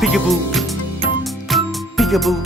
Peekaboo. Peekaboo.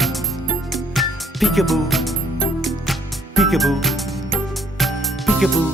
Peekaboo. Peekaboo. Peekaboo.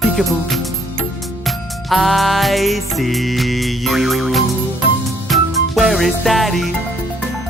Peekaboo. I see you. Where is daddy?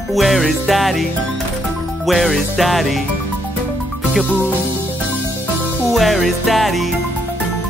Where is daddy? Where is daddy? Peekaboo. Where is daddy?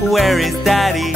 Where is daddy?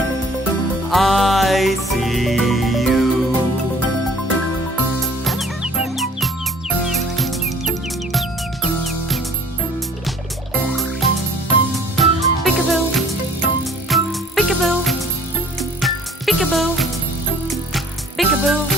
I see you. Peekaboo. Peekaboo. Peekaboo. Peekaboo.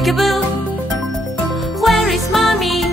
Peekaboo. Where is mommy?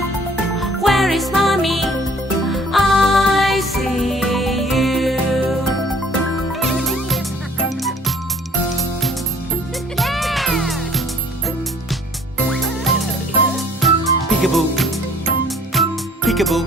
Where is mommy? I see you. Peekaboo. Peekaboo.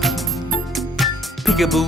Peekaboo.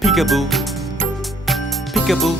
Peekaboo. Peekaboo.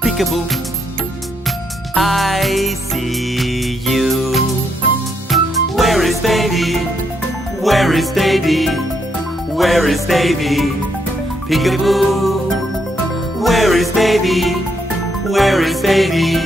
Peekaboo. I see you. Where is Davy? Where is Davy? Where is Davy? Peekaboo. Where is Davy? Where is Davy?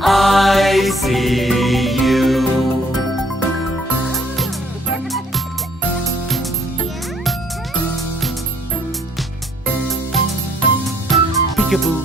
I see you. Peekaboo.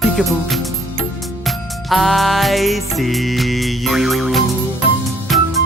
Peekaboo. I see you.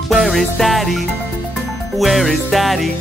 Where is daddy? Where is daddy?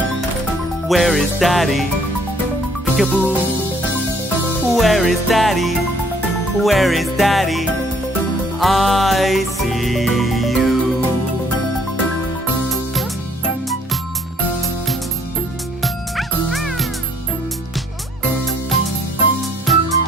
Where is daddy? Peekaboo. Where is daddy? Where is daddy? I see you.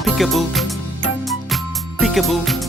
Peekaboo. Peekaboo.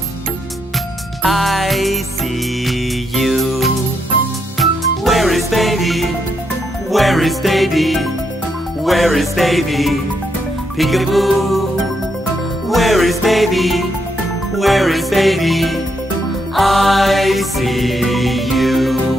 I see you. Where is Davy? Where is Davy? Where is Davy? Peekaboo. Where is Davy? Where is Davy? I see you.